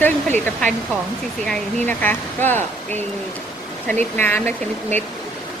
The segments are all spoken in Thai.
ซึ่งผลิตภัณฑ์ของ CCI นี่นะคะ ก็มีชนิดน้ำและชนิดเม็ด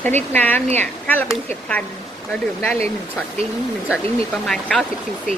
ชนิดน้ำเนี่ย ถ้าเราเป็นเสียบพลัน เราดื่มได้เลยหนึ่งช็อตดิ้งหนึ่งช็อตดิ้งมีประมาณ 90ซีซี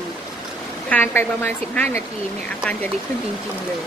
ทานไปประมาณ 15 นาทีเนี่ย อาการจะดีขึ้นจริง ๆ เลย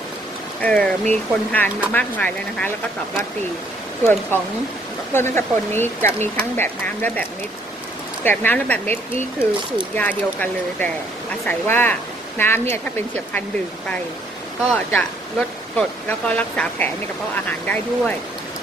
เออมีคนทานมามากมายแล้วนะคะ แล้วก็ตอบรับดีส่วนของต้นนัทพลนี้จะมีทั้งแบบน้ำและแบบเม็ด แบบน้ำและแบบเม็ดนี่คือสูตรยาเดียวกันเลย แต่อาศัยว่าน้ำเนี่ยถ้าเป็นเฉียบพันดื่มไป ก็จะลดกรดแล้วก็รักษาแผลในกระเพาะอาหารได้ด้วย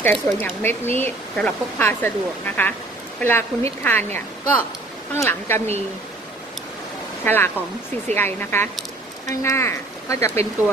แต่ส่วนอย่างเม็ดนี้สำหรับพกพาสะดวกนะคะ เวลาคุณนิดทานเนี่ยก็ข้างหลังจะมีฉลากของ CCI นะคะ ข้างหน้าก็จะเป็นตัว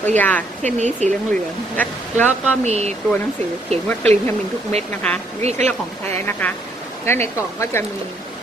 ตัวยาเช่นนี้สีเหลืองๆและแล้วก็มีตัวหนังสือเขียนว่ากรีนทามินทุกเม็ดนะคะ นี่คือเรื่องของแท้นะคะ และในกล่องก็จะมี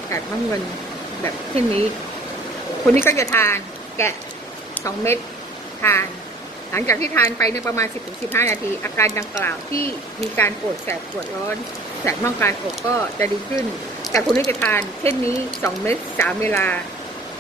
แบบน้ำเงินแบบเช่นนี้คุณนี่ก็จะทานแกะ สองเม็ดทาน หลังจากที่ทานไปในประมาณ 10-15 นาที อาการดังกล่าวที่มีการปวดแสบปวดร้อน แสบม่องการอกก็จะดีขึ้น แต่คุณนี่จะทาน เช่นนี้ 2 เม็ด3เวลา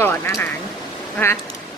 ก่อนอาหารนะคะ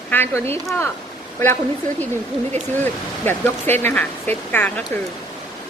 ทานตัวนี้ก็เวลาคุณนี่ซื้อทีหนึ่งคุณนี่จะซื้อแบบยกเซตนะคะเซตกลางก็คือ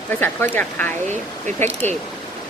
บริษัทก็จะขายเป็นแพ็กเกจ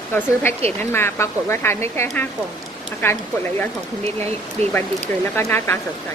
เราซื้อแพ็กเกจนั้นมาปรากฏว่าทานได้แค่ห้ากล่องอาการของกรดไหลย้อนของคุณนิดนี้ดีวันดีเกินแล้วก็หน้าตาสดใส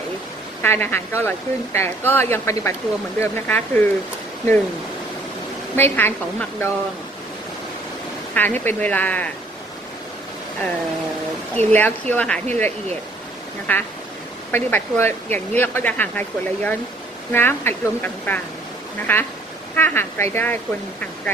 ทานอาหารก็อร่อยขึ้น แต่ก็ยังปฏิบัติตัวเหมือนเดิมนะคะ คือหนึ่งไม่ทานของหมักดอง ทานให้เป็นเวลา เอ่อกินแล้วเคี้ยวอาหารให้ละเอียดนะคะ ปฏิบัติตัวอย่างนี้เราก็จะห่างไกลกรดไหลย้อนน้ำอัดลมต่างๆนะคะ ถ้าห่างไกลได้ควรห่างไกล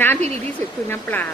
น้ำที่ดีที่สุดคือน้ำเปล่า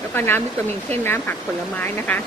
แล้วก็น้ำวิตามินเช่นน้ำผักผลไม้นะคะ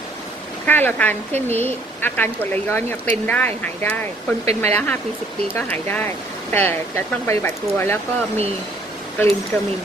ถ้าเราทานเช่นนี้ อาการกรดไหลย้อนเนี่ยเป็นได้หายได้ คนเป็นมาแล้วห้าปีสิบปีก็หายได้ แต่จะต้องปฏิบัติตัวแล้วก็มีกลินเกอร์มิน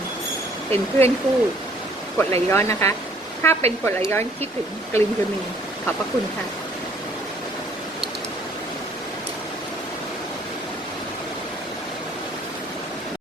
เป็นเพื่อนคู่กรดไหลย้อนนะคะ ถ้าเป็นกรดไหลย้อนคิดถึงกลินเกอร์มินขอบพระคุณค่ะ